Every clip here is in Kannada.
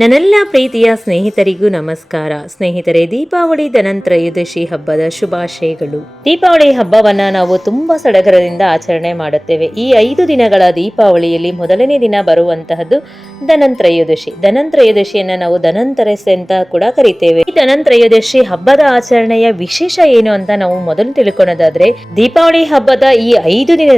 ನನ್ನೆಲ್ಲ ಪ್ರೀತಿಯ ಸ್ನೇಹಿತರಿಗೂ ನಮಸ್ಕಾರ. ಸ್ನೇಹಿತರೆ, ದೀಪಾವಳಿ ಧನಂತ್ರಯೋದಶಿ ಹಬ್ಬದ ಶುಭಾಶಯಗಳು. ದೀಪಾವಳಿ ಹಬ್ಬವನ್ನ ನಾವು ತುಂಬಾ ಸಡಗರದಿಂದ ಆಚರಣೆ ಮಾಡುತ್ತೇವೆ. ಈ ಐದು ದಿನಗಳ ದೀಪಾವಳಿಯಲ್ಲಿ ಮೊದಲನೇ ದಿನ ಬರುವಂತಹದ್ದು ಧನಂತ್ರಯೋದಶಿ ಧನಂತ್ರಯೋದಶಿಯನ್ನ ನಾವು ಧನಂತರಸ್ ಅಂತ ಕೂಡ ಕರಿತೇವೆ. ಈ ಧನಂತ್ರಯೋದಶಿ ಹಬ್ಬದ ಆಚರಣೆಯ ವಿಶೇಷ ಏನು ಅಂತ ನಾವು ಮೊದಲು ತಿಳ್ಕೊಳ್ಳೋದಾದ್ರೆ ದೀಪಾವಳಿ ಹಬ್ಬದ ಈ ಐದು ದಿನ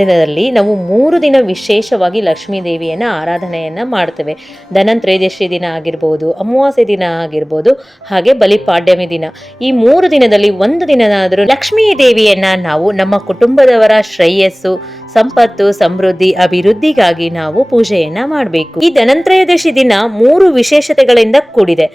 ದಿನದಲ್ಲಿ ನಾವು ಮೂರು ದಿನ ವಿಶೇಷವಾಗಿ ಲಕ್ಷ್ಮೀ ದೇವಿಯನ್ನ ಆರಾಧನೆಯನ್ನ ಮಾಡ್ತೇವೆ. ಧನಂತ್ರಯೋದಶಿ ದಿನ ಆಗಿರ್ಬೋದು, ಅಮಾವಾಸ್ಯೆ ದಿನ ಆಗಿರ್ಬೋದು, ಹಾಗೆ ಬಲಿಪಾಡ್ಯಮಿ ದಿನ. ಈ ಮೂರು ದಿನದಲ್ಲಿ ಒಂದು ದಿನನಾದರೂ ಲಕ್ಷ್ಮೀ ದೇವಿಯನ್ನ ನಾವು ನಮ್ಮ ಕುಟುಂಬದವರ ಶ್ರೇಯಸ್ಸು, ಸಂಪತ್ತು, ಸಮೃದ್ಧಿ, ಅಭಿವೃದ್ಧಿಗಾಗಿ ನಾವು ಪೂಜೆಯನ್ನ ಮಾಡಬೇಕು. ಈ ಧನಂತ್ರಯೋದಶಿ ದಿನ ಮೂರು ವಿಶೇಷತೆಗಳಿಂದ ಕೂಡಿದೆ.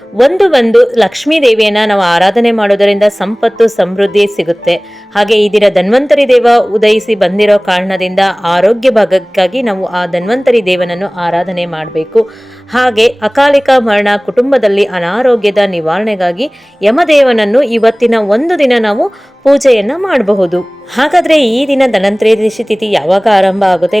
ಒಂದು ಒಂದು ಲಕ್ಷ್ಮೀ ದೇವಿಯನ್ನ ನಾವು ಆರಾಧನೆ ಮಾಡೋದರಿಂದ ಸಂಪತ್ತು, ಸಮೃದ್ಧಿ ಸಿಗುತ್ತೆ. ಹಾಗೆ ಈ ದಿನ ಧನ್ವಂತರಿ ದೇವ ಉದಯಿಸಿ ಬಂದಿರೋ ಕಾರಣದಿಂದ ಆರೋಗ್ಯ ಭಾಗಕ್ಕಾಗಿ ನಾವು ಆ ಧನ್ವಂತರಿ ದೇವನನ್ನು ಆರಾಧನೆ ಮಾಡಬೇಕು. ಹಾಗೆ ಅಕಾಲಿಕ ಮರಣ ಕುಟುಂಬದಲ್ಲಿ ಅನಾರೋಗ್ಯದ ನಿವಾರಣೆಗಾಗಿ ಯಮದೇವನನ್ನು ಇವತ್ತಿನ ಒಂದು ದಿನ ನಾವು ಪೂಜೆಯನ್ನ ಮಾಡಬಹುದು. ಹಾಗಾದ್ರೆ ಈ ದಿನ ಧನಂತ್ರಯೋದಶಿ ತಿಥಿ ಯಾವಾಗ ಆರಂಭ ಆಗುತ್ತೆ?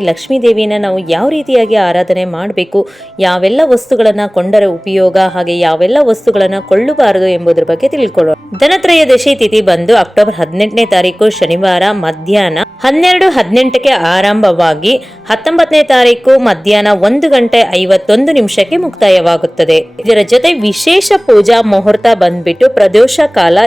ಲಕ್ಷ್ಮೀ ದೇವಿಯನ್ನ ನಾವು ಯಾವ ರೀತಿಯಾಗಿ ಆರಾಧನೆ ಮಾಡಬೇಕು? ಯಾವೆಲ್ಲ ವಸ್ತುಗಳನ್ನು ಕೊಂಡರೆ ಉಪಯೋಗ? ಹಾಗೆ ಯಾವೆಲ್ಲ ವಸ್ತುಗಳನ್ನ ಕೊಳ್ಳಬಾರದು ಎಂಬುದರ ಬಗ್ಗೆ ತಿಳ್ಕೊಳ್ಳೋಣ. ಧನತ್ರಯೋದಶಿ ತಿಥಿ ಬಂದು ಅಕ್ಟೋಬರ್ ಹದಿನೆಂಟನೇ ತಾರೀಕು ಶನಿವಾರ ಮಧ್ಯಾಹ್ನ ಹನ್ನೆರಡು ಹದಿನೆಂಟಕ್ಕೆ ಆರಂಭವಾಗಿ ಹತ್ತೊಂಬತ್ತನೇ ತಾರೀಕು ಮಧ್ಯಾಹ್ನ ಒಂದು ಗಂಟೆ ಐವತ್ತೊಂದು ನಿಮಿಷಕ್ಕೆ ಮುಕ್ತಾಯವಾಗುತ್ತದೆ. ಇದರ ಜೊತೆ ವಿಶೇಷ ಪೂಜಾ ಮುಹೂರ್ತ ಬಂದ್ಬಿಟ್ಟು ಪ್ರದೋಷ ಕಾಲ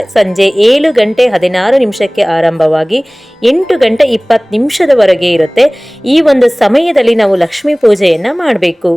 ಸಂಜೆ ಏಳು ಗಂಟೆ ಹದಿನಾರು ನಿಮಿಷಕ್ಕೆ ಆರಂಭವಾಗಿ ಎಂಟು ಗಂಟೆ ಇಪ್ಪತ್ತು ನಿಮಿಷದವರೆಗೆ ಇರುತ್ತೆ. ಈ ಒಂದು ಸಮಯದಲ್ಲಿ ನಾವು ಲಕ್ಷ್ಮೀ ಪೂಜೆಯನ್ನ ಮಾಡಬೇಕು.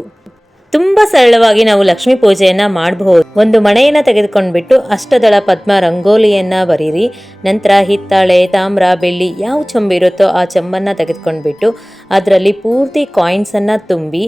ತುಂಬಾ ಸರಳವಾಗಿ ನಾವು ಲಕ್ಷ್ಮೀ ಪೂಜೆಯನ್ನ ಮಾಡಬಹುದು. ಒಂದು ಮಣೆಯನ್ನ ತೆಗೆದುಕೊಂಡ್ಬಿಟ್ಟು ಅಷ್ಟದಳ ಪದ್ಮ ರಂಗೋಲಿಯನ್ನ ಬರೀರಿ. ನಂತರ ಹಿತ್ತಾಳೆ, ತಾಮ್ರ, ಬೆಳ್ಳಿ ಯಾವ ಚೊಂಬಿರುತ್ತೋ ಆ ಚೊಂಬನ್ನ ತೆಗೆದುಕೊಂಡ್ಬಿಟ್ಟು ಅದರಲ್ಲಿ ಪೂರ್ತಿ ಕಾಯಿನ್ಸ್ ಅನ್ನ ತುಂಬಿ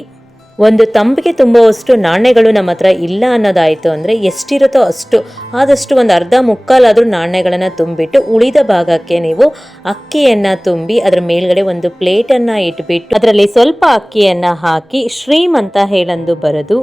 ಒಂದು ತಂಬಿಗೆ ತುಂಬುವಷ್ಟು ನಾಣ್ಯಗಳು ನಮ್ಮ ಹತ್ರ ಇಲ್ಲ ಅನ್ನೋದಾಯಿತು ಅಂದರೆ ಎಷ್ಟಿರುತ್ತೋ ಅಷ್ಟು. ಆದಷ್ಟು ಒಂದು ಅರ್ಧ ಮುಕ್ಕಾಲಾದರೂ ನಾಣ್ಯಗಳನ್ನು ತುಂಬಿಟ್ಟು ಉಳಿದ ಭಾಗಕ್ಕೆ ನೀವು ಅಕ್ಕಿಯನ್ನು ತುಂಬಿ ಅದರ ಮೇಲ್ಗಡೆ ಒಂದು ಪ್ಲೇಟನ್ನು ಇಟ್ಬಿಟ್ಟು ಅದರಲ್ಲಿ ಸ್ವಲ್ಪ ಅಕ್ಕಿಯನ್ನು ಹಾಕಿ ಶ್ರೀಮ್ ಅಂತ ಹೇಳಂದು ಬರೆದು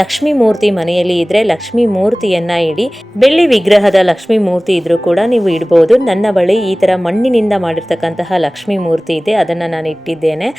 ಲಕ್ಷ್ಮೀ ಮೂರ್ತಿ ಮನೆಯಲ್ಲಿ ಇದ್ರೆ ಲಕ್ಷ್ಮೀ ಮೂರ್ತಿಯನ್ನು ಇಡಿ. ಬೆಳ್ಳಿ ವಿಗ್ರಹದ ಲಕ್ಷ್ಮೀ ಮೂರ್ತಿ ಇದ್ರೂ ಕೂಡ ನೀವು ಇಡ್ಬೋದು. ನನ್ನ ಬಳಿ ಈ ಥರ ಮಣ್ಣಿನಿಂದ ಮಾಡಿರ್ತಕ್ಕಂತಹ ಲಕ್ಷ್ಮೀ ಮೂರ್ತಿ ಇದೆ. ಅದನ್ನು ನಾನು ಇಟ್ಟಿದ್ದೇನೆ.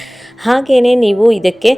ಹಾಗೆಯೇ ನೀವು ಇದಕ್ಕೆ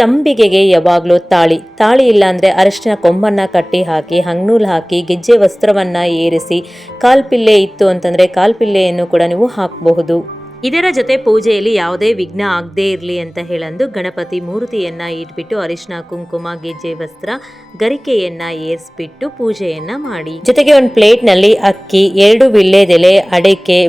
ತಂಬಿಗೆಗೆ ಯಾವಾಗಲೂ ತಾಳಿ. ತಾಳಿ ಇಲ್ಲ ಅಂದರೆ ಅರಶಿನ ಕೊಂಬನ್ನು ಕಟ್ಟಿ ಹಾಕಿ, ಹಂಗ್ನೂಲ್ ಹಾಕಿ, ಗೆಜ್ಜೆ ವಸ್ತ್ರವನ್ನು ಏರಿಸಿ, ಕಾಲ್ಪಿಲ್ಲೆ ಇತ್ತು ಅಂತಂದರೆ ಕಾಲ್ಪಿಲ್ಲೆಯನ್ನು ಕೂಡ ನೀವು ಹಾಕಬಹುದು. ಇದರ ಜೊತೆ ಪೂಜೆಯಲ್ಲಿ ಯಾವುದೇ ವಿಘ್ನ ಆಗದೇ ಇರಲಿ ಅಂತ ಹೇಳಂದು ಗಣಪತಿ ಮೂರ್ತಿಯನ್ನ ಇಟ್ಬಿಟ್ಟು ಅರಿಶಿನ ಕುಂಕುಮ, ಗೆಜ್ಜೆ, ವಸ್ತ್ರ ಗರಿಕೆಯನ್ನ ಏರಿಸ್ಬಿಟ್ಟು ಪೂಜೆಯನ್ನ ಮಾಡಿ. ಜೊತೆಗೆ ಒಂದು ಪ್ಲೇಟ್ನಲ್ಲಿ ಅಕ್ಕಿ, ಎರಡು ವಿಳ್ಳೆದೆಲೆ, ಅಡಿಕೆ,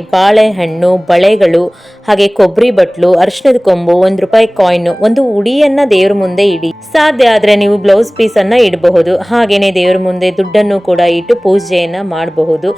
ಬಾಳೆಹಣ್ಣು, ಬಳೆಗಳು, ಹಾಗೆ ಕೊಬ್ಬರಿ ಬಟ್ಲು ಅರಿಶಿನದ ಕೊಂಬು, ಒಂದು ರೂಪಾಯಿ ಕಾಯಿನ್ ಒಂದು ಉಡಿಯನ್ನ ದೇವ್ರ ಮುಂದೆ ಇಡಿ. ಸಾಧ್ಯ ಆದ್ರೆ ನೀವು ಬ್ಲೌಸ್ ಪೀಸ್ ಅನ್ನ ಇಡಬಹುದು. ಹಾಗೇನೆ ದೇವ್ರ ಮುಂದೆ ದುಡ್ಡನ್ನು ಕೂಡ ಇಟ್ಟು ಪೂಜೆಯನ್ನ ಮಾಡಬಹುದು.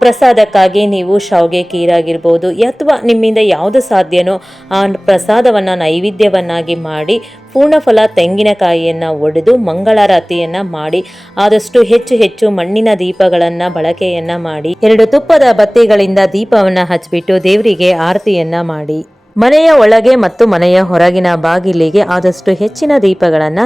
ಪ್ರಸಾದಕ್ಕಾಗಿ ನೀವು ಶಾವ್ಗೆ ಕೀರಾಗಿರ್ಬೋದು ಅಥವಾ ನಿಮ್ಮಿಂದ ಯಾವುದು ಸಾಧ್ಯನೋ ಆ ಪ್ರಸಾದವನ್ನು ನೈವೇದ್ಯವನ್ನಾಗಿ ಮಾಡಿ ಪೂರ್ಣಫಲ ತೆಂಗಿನಕಾಯಿಯನ್ನು ಒಡೆದು ಮಂಗಳಾರತಿಯನ್ನು ಮಾಡಿ, ಆದಷ್ಟು ಹೆಚ್ಚು ಹೆಚ್ಚು ಮಣ್ಣಿನ ದೀಪಗಳನ್ನು ಬಳಕೆಯನ್ನು ಮಾಡಿ, ಎರಡು ತುಪ್ಪದ ಬತ್ತಿಗಳಿಂದ ದೀಪವನ್ನು ಹಚ್ಚಿಬಿಟ್ಟು ದೇವರಿಗೆ ಆರತಿಯನ್ನು ಮಾಡಿ. ಮನೆಯ ಒಳಗೆ ಮತ್ತು ಮನೆಯ ಹೊರಗಿನ ಬಾಗಿಲಿಗೆ ಆದಷ್ಟು ಹೆಚ್ಚಿನ ದೀಪಗಳನ್ನ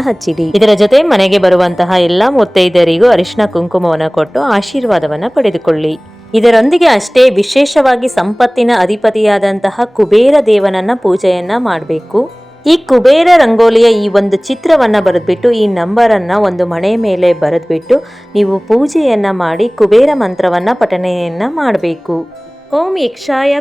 ಹಚ್ಚಿಡಿ. ಇದರ ಜೊತೆ ಮನೆಗೆ ಬರುವಂತಹ ಎಲ್ಲ ಮುತ್ತೈದರಿಗೂ ಅರಿಶಿನ ಕುಂಕುಮವನ್ನು ಕೊಟ್ಟು ಆಶೀರ್ವಾದವನ್ನು ಪಡೆದುಕೊಳ್ಳಿ. ಇದರೊಂದಿಗೆ ಅಷ್ಟೇ ವಿಶೇಷವಾಗಿ ಸಂಪತ್ತಿನ ಅಧಿಪತಿಯಾದಂತಹ ಕುಬೇರ ದೇವನನ್ನ ಪೂಜೆಯನ್ನ ಮಾಡಬೇಕು. ಈ ಕುಬೇರ ರಂಗೋಲಿಯ ಈ ಒಂದು ಚಿತ್ರವನ್ನ ಬರೆದ್ಬಿಟ್ಟು, ಈ ನಂಬರನ್ನ ಒಂದು ಮನೆ ಮೇಲೆ ಬರೆದ್ಬಿಟ್ಟು, ನೀವು ಪೂಜೆಯನ್ನ ಮಾಡಿ ಕುಬೇರ ಮಂತ್ರವನ್ನ ಪಠನೆಯನ್ನ ಮಾಡಬೇಕು. ಓಂ ಯಕ್ಷಾಯ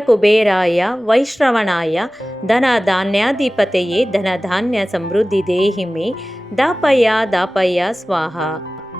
ಕುಬೇರಾಯ ವೈಶ್ರವಣಾಯ ಧನ ಧಾನ್ಯಾಧಿಪತೆಯೇ ಧನ ಧಾನ್ಯ ಸಮೃದ್ಧಿ ದೇಹಿಮೆ ದಾಪಯ್ಯ ದಾಪಯ್ಯ ಸ್ವಾಹ.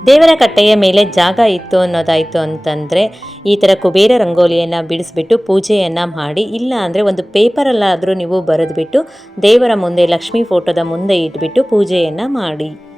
ದೇವರ ಕಟ್ಟೆಯ ಮೇಲೆ ಜಾಗ ಇತ್ತು ಅನ್ನೋದಾಯಿತು ಅಂತಂದರೆ, ಈ ಥರ ಕುಬೇರ ರಂಗೋಲಿಯನ್ನು ಬಿಡಿಸ್ಬಿಟ್ಟು ಪೂಜೆಯನ್ನು ಮಾಡಿ, ಇಲ್ಲ ಅಂದರೆ ಒಂದು ಪೇಪರಲ್ಲಾದರೂ ನೀವು ಬರೆದ್ಬಿಟ್ಟು ದೇವರ ಮುಂದೆ, ಲಕ್ಷ್ಮೀ ಫೋಟೋದ ಮುಂದೆ ಇಟ್ಬಿಟ್ಟು ಪೂಜೆಯನ್ನು ಮಾಡಿ.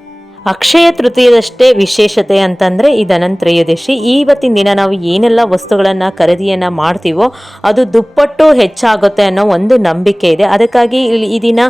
ಅಕ್ಷಯ ತೃತೀಯದಷ್ಟೇ ವಿಶೇಷತೆ ಅಂತಂದರೆ ಈ ಧನಂತ್ರಯೋದಶಿ. ಇವತ್ತಿನ ದಿನ ನಾವು ಏನೆಲ್ಲ ವಸ್ತುಗಳನ್ನು ಖರೀದಿಯನ್ನು ಮಾಡ್ತೀವೋ ಅದು ದುಪ್ಪಟ್ಟು ಹೆಚ್ಚಾಗುತ್ತೆ ಅನ್ನೋ ಒಂದು ನಂಬಿಕೆ ಇದೆ. ಅದಕ್ಕಾಗಿ ಇಲ್ಲಿ ಈ ದಿನ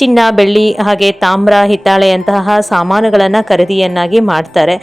ಚಿನ್ನ, ಬೆಳ್ಳಿ, ಹಾಗೆ ತಾಮ್ರ ಹಿತ್ತಾಳೆಯಂತಹ ಸಾಮಾನುಗಳನ್ನು ಖರೀದಿಯನ್ನಾಗಿ ಮಾಡ್ತಾರೆ.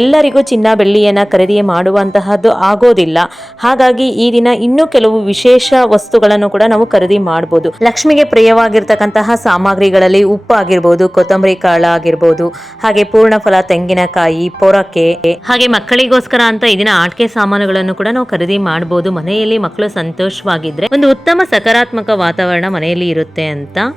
ಎಲ್ಲರಿಗೂ ಚಿನ್ನ, ಬೆಳ್ಳಿಯನ್ನು ಖರೀದಿ ಮಾಡುವಂತಹದ್ದು ಆಗೋದಿಲ್ಲ. ಹಾಗಾಗಿ ಈ ದಿನ ಇನ್ನೂ ಕೆಲವು ವಿಶೇಷ ವಸ್ತುಗಳನ್ನು ಕೂಡ ನಾವು ಖರೀದಿ ಮಾಡ್ಬೋದು. ಲಕ್ಷ್ಮಿಗೆ ಪ್ರಿಯವಾಗಿರ್ತಕ್ಕಂತಹ ಸಾಮಗ್ರಿಗಳಲ್ಲಿ ಉಪ್ಪು ಆಗಿರ್ಬೋದು, ಕೊತ್ತಂಬರಿ ಕಾಳು ಆಗಿರ್ಬೋದು ಹಾಗೆ ಪೂರ್ಣ ಫಲ ತೆಂಗಿನಕಾಯಿ ಪೊರಕೆ. ಹಾಗೆ ಮಕ್ಕಳಿಗೋಸ್ಕರ ಅಂತ ಇದನ್ನ ದಿನ ಆಟಿಕೆ ಸಾಮಾನುಗಳನ್ನು ಕೂಡ ನಾವು ಖರೀದಿ ಮಾಡಬಹುದು ಮನೆಯಲ್ಲಿ ಮಕ್ಕಳು ಸಂತೋಷವಾಗಿದ್ರೆ ಒಂದು ಉತ್ತಮ ಸಕಾರಾತ್ಮಕ ವಾತಾವರಣ ಮನೆಯಲ್ಲಿ ಇರುತ್ತೆ ಅಂತ.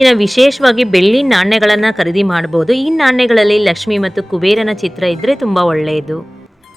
ಇನ್ನು ವಿಶೇಷವಾಗಿ ಬೆಳ್ಳಿ ನಾಣ್ಯಗಳನ್ನ ಖರೀದಿ ಮಾಡಬಹುದು ಈ ನಾಣ್ಯಗಳಲ್ಲಿ ಲಕ್ಷ್ಮಿ ಮತ್ತು ಕುಬೇರನ ಚಿತ್ರ ಇದ್ರೆ ತುಂಬಾ ಒಳ್ಳೆಯದು.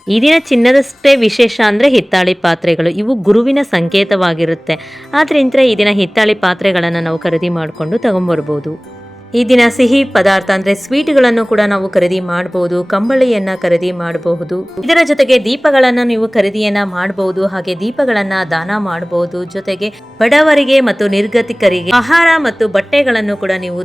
ಈ ಚಿನ್ನದಷ್ಟೇ ವಿಶೇಷ ಅಂದ್ರೆ ಹಿತ್ತಾಳಿ ಪಾತ್ರೆಗಳು. ಇವು ಗುರುವಿನ ಸಂಕೇತವಾಗಿರುತ್ತೆ. ಆದ್ರಿಂದ ಈ ದಿನ ಹಿತ್ತಾಳಿ ಪಾತ್ರೆಗಳನ್ನು ನಾವು ಖರೀದಿ ಮಾಡಿಕೊಂಡು ತಗೊಂಬರ್ಬೋದು. ಈ ದಿನ ಸಿಹಿ ಪದಾರ್ಥ ಅಂದರೆ ಸ್ವೀಟ್ಗಳನ್ನು ಕೂಡ ನಾವು ಖರೀದಿ ಮಾಡಬಹುದು ಕಂಬಳಿಯನ್ನ ಖರೀದಿ ಮಾಡಬಹುದು. ಇದರ ಜೊತೆಗೆ ದೀಪಗಳನ್ನು ನೀವು ಖರೀದಿಯನ್ನ ಮಾಡಬಹುದು ಹಾಗೆ ದೀಪಗಳನ್ನ ದಾನ ಮಾಡಬಹುದು ಜೊತೆಗೆ ಬಡವರಿಗೆ ಮತ್ತು ನಿರ್ಗತಿಕರಿಗೆ ಆಹಾರ ಮತ್ತು ಬಟ್ಟೆಗಳನ್ನು ಕೂಡ ನೀವು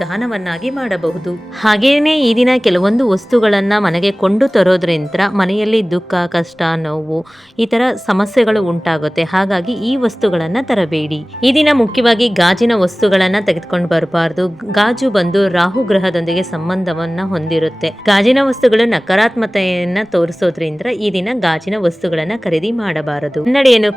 ದಾನವನ್ನಾಗಿ ಮಾಡಬಹುದು. ಹಾಗೇನೆ ಈ ದಿನ ಕೆಲವೊಂದು ವಸ್ತುಗಳನ್ನ ಮನೆಗೆ ಕೊಂಡು ತರೋದ್ರಿಂದ ಮನೆಯಲ್ಲಿ ದುಃಖ, ಕಷ್ಟ, ನೋವು ಈ ತರ ಸಮಸ್ಯೆಗಳು ಉಂಟಾಗುತ್ತೆ. ಹಾಗಾಗಿ ಈ ವಸ್ತುಗಳನ್ನ ತರಬೇಡಿ. ಈ ದಿನ ಮುಖ್ಯವಾಗಿ ಗಾಜಿನ ವಸ್ತುಗಳನ್ನ ತೆಗೆದುಕೊಂಡು ಬರಬಾರ್ದು. ಗಾಜು ಬಂದು ರಾಹು ಗ್ರಹದೊಂದಿಗೆ ಸಂಬಂಧವನ್ನ ಹೊಂದಿರುತ್ತೆ. ಗಾಜಿನ ವಸ್ತುಗಳು ನಕಾರಾತ್ಮಕತೆಯನ್ನ ತೋರಿಸೋದ್ರಿಂದ ಈ ದಿನ ಗಾಜಿನ ವಸ್ತುಗಳನ್ನ ಖರೀದಿ ಮಾಡಬಾರದು. ಕನ್ನಡಿಯನ್ನು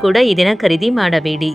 ಕೂಡ ಈ ದಿನ ಖರೀದಿ ಮಾಡಬೇಡಿ.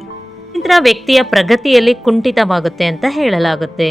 ಇದರ ವ್ಯಕ್ತಿಯ ಪ್ರಗತಿಯಲ್ಲಿ ಕುಂಠಿತವಾಗುತ್ತೆ ಅಂತ ಹೇಳಲಾಗುತ್ತೆ.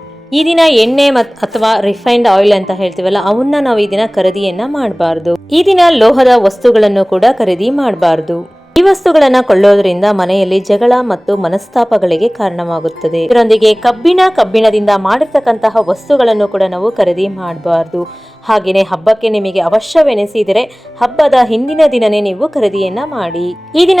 ಈ ದಿನ ಎಣ್ಣೆ ಮತ್ ಅಥವಾ ರಿಫೈನ್ಡ್ ಆಯಿಲ್ ಅಂತ ಹೇಳ್ತೀವಲ್ಲ, ಅವನ್ನ ನಾವು ಈ ದಿನ ಖರೀದಿಯನ್ನ ಮಾಡಬಾರ್ದು. ಈ ದಿನ ಲೋಹದ ವಸ್ತುಗಳನ್ನು ಕೂಡ ಖರೀದಿ ಮಾಡಬಾರ್ದು. ಈ ವಸ್ತುಗಳನ್ನ ಕೊಳ್ಳೋದ್ರಿಂದ ಮನೆಯಲ್ಲಿ ಜಗಳ ಮತ್ತು ಮನಸ್ತಾಪಗಳಿಗೆ ಕಾರಣವಾಗುತ್ತದೆ. ಇದರೊಂದಿಗೆ ಕಬ್ಬಿಣ ಕಬ್ಬಿಣದಿಂದ ಮಾಡಿರ್ತಕ್ಕಂತಹ ವಸ್ತುಗಳನ್ನು ಕೂಡ ನಾವು ಖರೀದಿ ಮಾಡಬಾರ್ದು. ಹಾಗೆಯೇ ಹಬ್ಬಕ್ಕೆ ನಿಮಗೆ ಅವಶ್ಯವೆನಿಸಿದರೆ ಹಬ್ಬದ ಹಿಂದಿನ ದಿನನೇ ನೀವು ಖರೀದಿಯನ್ನ ಮಾಡಿ. ಈ ದಿನ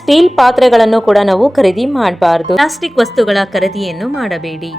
ಸ್ಟೀಲ್ ಪಾತ್ರೆಗಳನ್ನು ಕೂಡ ನಾವು ಖರೀದಿ ಮಾಡಬಾರ್ದು. ಪ್ಲಾಸ್ಟಿಕ್ ವಸ್ತುಗಳ ಖರೀದಿಯನ್ನು ಮಾಡಬೇಡಿ.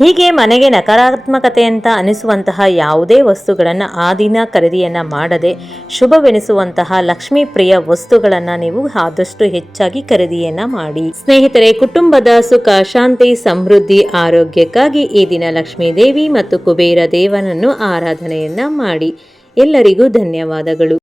ಹೀಗೆ ಮನೆಗೆ ನಕಾರಾತ್ಮಕತೆ ಅಂತ ಅನಿಸುವಂತಹ ಯಾವುದೇ ವಸ್ತುಗಳನ್ನು ಆ ದಿನ ಖರೀದಿಯನ್ನು ಮಾಡದೆ ಶುಭವೆನಿಸುವಂತಹ ಲಕ್ಷ್ಮೀ ಪ್ರಿಯ ವಸ್ತುಗಳನ್ನು ನೀವು ಆದಷ್ಟು ಹೆಚ್ಚಾಗಿ ಖರೀದಿಯನ್ನು ಮಾಡಿ. ಸ್ನೇಹಿತರೆ, ಕುಟುಂಬದ ಸುಖ, ಶಾಂತಿ, ಸಮೃದ್ಧಿ, ಆರೋಗ್ಯಕ್ಕಾಗಿ ಈ ದಿನ ಲಕ್ಷ್ಮೀ ದೇವಿ ಮತ್ತು ಕುಬೇರ ದೇವನನ್ನು ಆರಾಧನೆಯನ್ನ ಮಾಡಿ. ಎಲ್ಲರಿಗೂ ಧನ್ಯವಾದಗಳು.